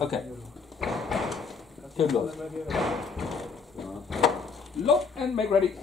Okay. Film los. Load and make ready.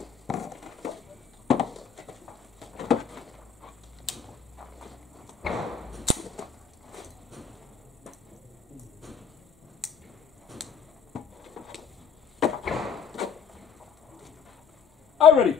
I'm ready.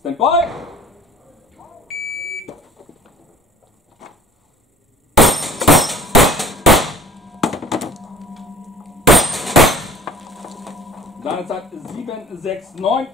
Stand by. Deine Zeit 7, 6, 9.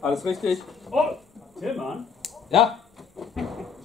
Alles richtig? Oh, Tillmann, Ja?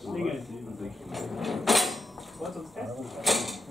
Schlingel. Wolltest du uns testen?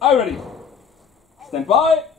Are ready? Stand by.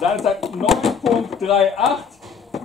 Deine Zeit 9.38.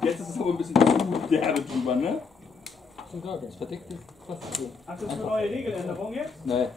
Jetzt ist es aber ein bisschen zu derbe drüber, ne? Schon gar nichts. Verdeckt ist fast so. Ach, das ist eine neue Regeländerung jetzt? Nee,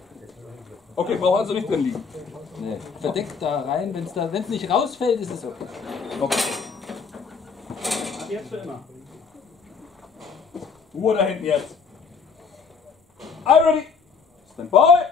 Okay, braucht also nicht drin liegen. nee. Verdeckt da rein. Wenn es da, wenn's nicht rausfällt, ist es okay. Okay. Ab jetzt für immer. Ruhe da hinten jetzt. Are you ready? Stand by.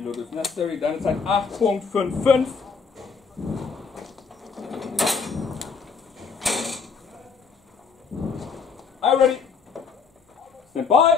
Reload is necessary. Deine Zeit 8.55. Are ready? Stand by.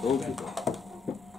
So gut.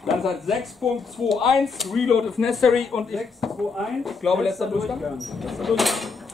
Dann Zeit 6.21, Reload if necessary und ich 6, 2, 1. Ich glaube, letzter Durchgang. Letzter Durchgang.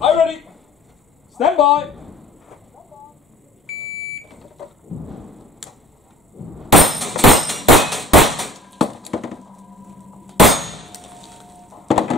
Are you ready? Stand by.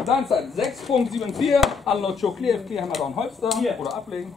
Dann Zeit 6.74, Unload Show Clear, if Clear Hammer Down Holster Hier. oder ablegen.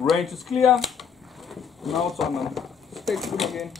Range ist clear. Genau zu anderen Stage rübergehen.